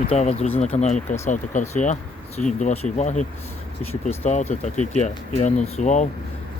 Вітаю вас, друзі, на каналі Красавта Карсуя. Сьогодні до вашої уваги хочу представити, так як я і анонсував,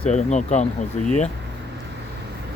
це Renault Kangoo ZE.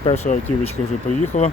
Перша автівочка вже приїхала.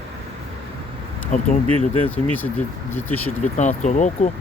Автомобіль 11 місяць 2019 року,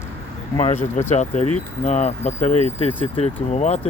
майже 20 рік, на батареї 33 кВт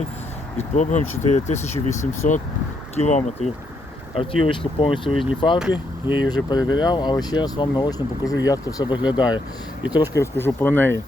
і пробігом 4800 км. Автівочка повністю в рідній фарбі, я її вже перевіряв, але ще раз вам наочно покажу, як це все виглядає. І трошки розкажу про неї.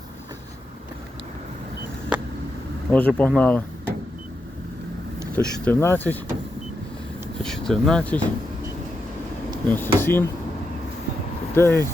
Отже, погнали. 114, 114, 97, 9,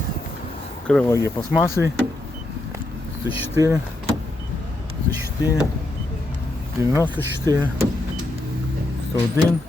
крила є пластмасові, 104, 104, 94, 101,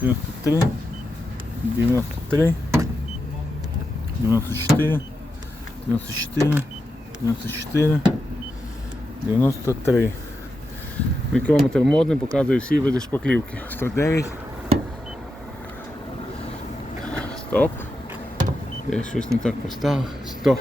93, 93, 94, 94, 94, 93. Мікрометр модний, показує всі види шпаклівки. 109. Стоп. Я щось не так поставив. 100.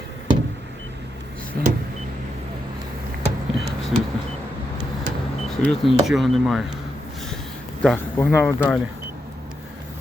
100. Ні, Абсолютно. Абсолютно нічого немає. Так, погнали далі.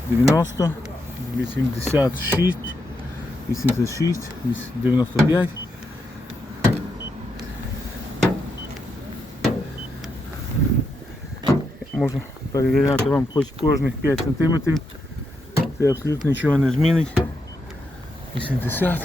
90, 86, 86, 95. Можу перевіряти вам хоч кожних 5 см. Це абсолютно нічого не змінить. 80,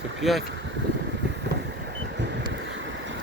105,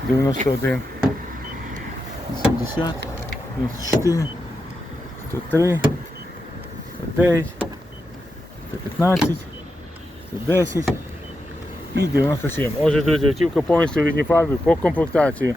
91, 80, 94, 103, 109, 115, 110 і 97. Отже, друзі, автівка повністю в рідній фарбі по комплектації.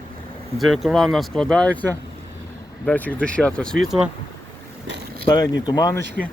Дзеркала у нас складається, датчик доща та світла, передні туманочки.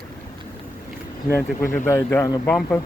Гляньте, як виглядає ідеально бампер.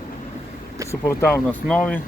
Супорта у нас нові,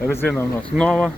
резина у нас нова.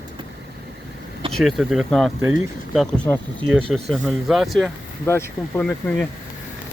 Чистий 19 рік. Також у нас тут є ще сигналізація датчиком проникнення.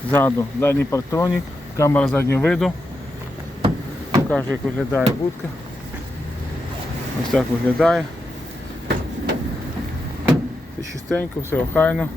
Ззаду задній партронік, камера заднього виду. Покажу як виглядає будка. Ось так виглядає. Це чистенько, все охайно.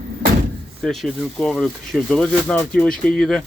Це ще один коврик, ще в дорозі одна автівочка їде.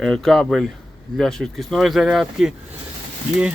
Е, Кабель для швидкісної зарядки і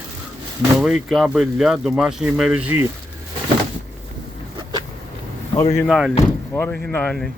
новий кабель для домашньої мережі. Оригінальний, оригінальний.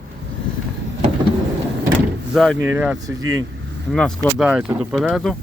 Задній ряд сидінь нас складається допереду.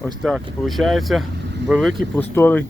Ось так і виходить. Великий просторий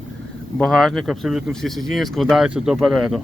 багажник, абсолютно всі сидіння складаються допереду.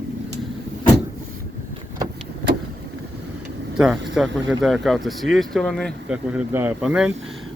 Так, так виглядає карта з цієї сторони, так виглядає панель.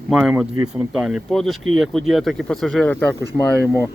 Маємо дві фронтальні подушки, як водія, так і пасажира. Також маємо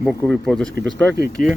бокові подушки безпеки, які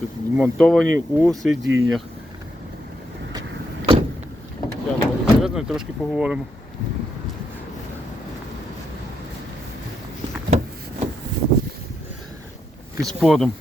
тут вмонтовані у сидіннях. Серйозно трошки поговоримо. Під сподом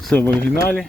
все в оригіналі.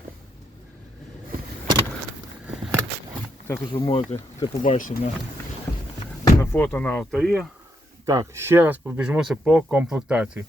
Також ви можете це побачити на, на фото на авторі. Так, ще раз пробіжимося по комплектації.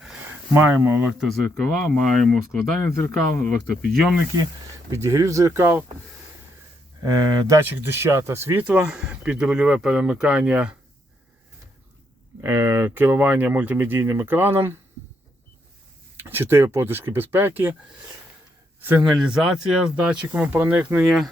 Маємо електрозеркала, маємо складання дзеркал, електропідйомники, підігрів дзеркал, е, датчик доща та світла, підрульове перемикання е, керування мультимедійним екраном, 4 подушки безпеки, сигналізація з датчиками проникнення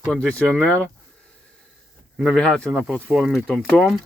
кондиціонер, навігація на платформі TomTom.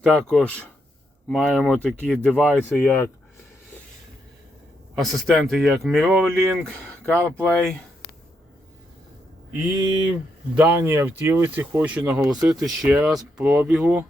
Також маємо такі девайси, як асистенти, як MirrorLink, CarPlay. І в даній автівці хочу наголосити ще раз пробігу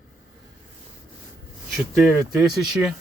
4000.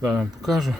Зараз вам покажу.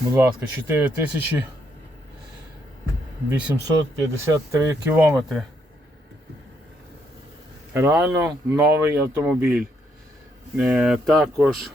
Будь ласка, 4853 кілометри. Реально новий автомобіль. Е, також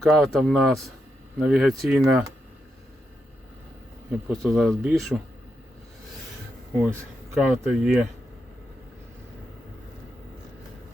карта в нас навігаційна. Я просто зараз більшу. Ось, карта є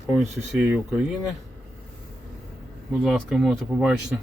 повністю всієї України. Будь ласка, можете побачити.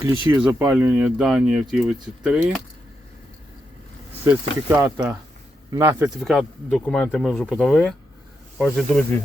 Ключі запалювання дані автівці 3. Сертифіката. На сертифікат документи ми вже подали. Отже, друзі,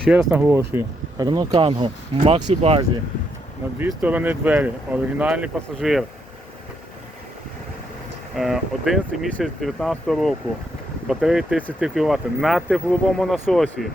ще раз наголошую. Renault Kangoo, Maxi базі, на дві сторони двері, оригінальний пасажир. Е, 11 місяць 19 року. Батарея 33 кВт. На тепловому насосі.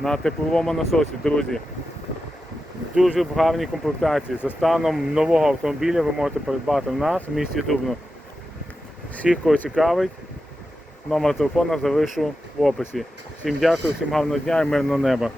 На тепловому насосі, друзі. Дуже в гарній комплектації. За станом нового автомобіля ви можете придбати в нас в місті Дубно. Всіх, кого цікавить, номер телефона залишу в описі. Всім дякую, всім гарного дня і мирного неба.